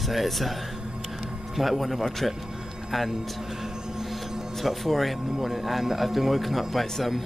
So it's uh, night one of our trip, and it's about 4 a.m. in the morning, and I've been woken up by some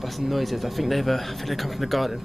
by some noises. I think they've uh, I think they come from the garden.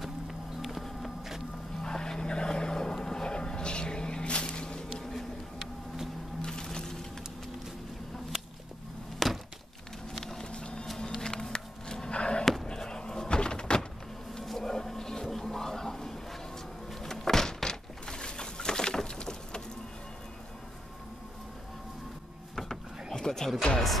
Got to tell the guys.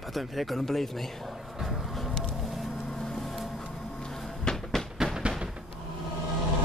I don't think they're gonna believe me.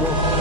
Whoa.